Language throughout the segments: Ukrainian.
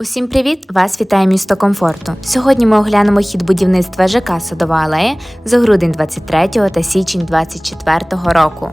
Усім привіт! Вас вітає місто комфорту. Сьогодні ми оглянемо хід будівництва ЖК Садова алея за грудень 23 та січень 24 року.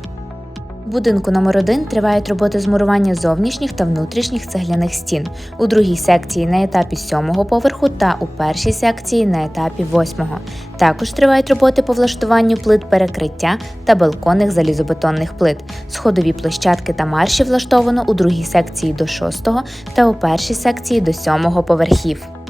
Будинку номер 1 тривають роботи з мурування зовнішніх та внутрішніх цегляних стін, у другій секції на етапі сьомого поверху та у першій секції на етапі восьмого. Також тривають роботи по влаштуванню плит перекриття та балконних залізобетонних плит. Сходові площадки та марші влаштовано у другій секції до шостого та у першій секції до сьомого поверхів.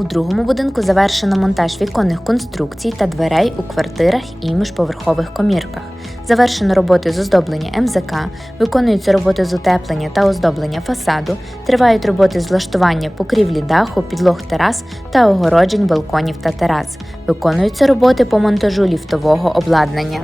У другому будинку завершено монтаж віконних конструкцій та дверей у квартирах і міжповерхових комірках. Завершено роботи з оздоблення МЗК, виконуються роботи з утеплення та оздоблення фасаду, тривають роботи з влаштування покрівлі даху, підлог терас та огороджень балконів та терас. Виконуються роботи по монтажу ліфтового обладнання.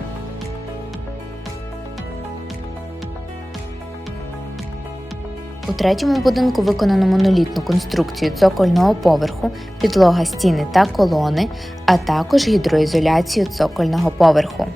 У третьому будинку виконано монолітну конструкцію цокольного поверху, підлога стіни та колони, а також гідроізоляцію цокольного поверху.